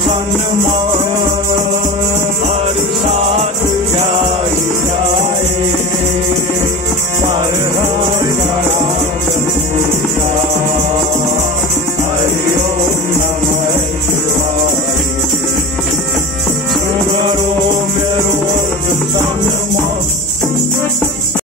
ह सा